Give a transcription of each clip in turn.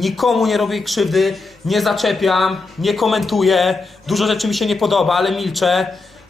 nikomu nie robię krzywdy, nie zaczepiam, nie komentuję, dużo rzeczy mi się nie podoba, ale milczę,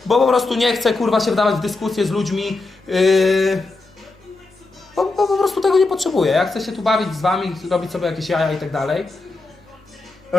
bo po prostu nie chcę kurwa się wdawać w dyskusję z ludźmi, yy, bo, bo po prostu tego nie potrzebuję. Ja chcę się tu bawić z wami, robić sobie jakieś jaja i tak dalej. Yy,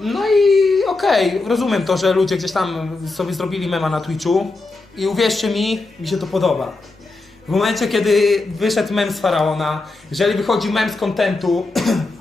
No i okej, rozumiem to, że ludzie gdzieś tam sobie zrobili mema na Twitchu i uwierzcie mi, mi się to podoba. W momencie, kiedy wyszedł mem z Faraona, jeżeli wychodzi mem z kontentu,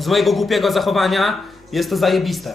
z mojego głupiego zachowania, jest to zajebiste.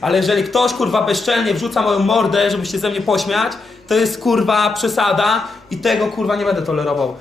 Ale jeżeli ktoś kurwa bezczelnie wrzuca moją mordę, żeby się ze mnie pośmiać, to jest kurwa przesada i tego kurwa nie będę tolerował.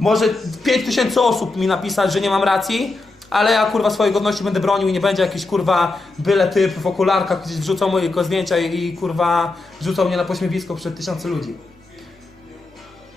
Może 5000 osób mi napisać, że nie mam racji, ale ja kurwa swojej godności będę bronił i nie będzie jakiś kurwa byle typ w okularkach gdzieś wrzucał mojego zdjęcia i, i kurwa wrzucał mnie na pośmiewisko przed tysiące ludzi.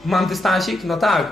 Mam dystansik? No tak.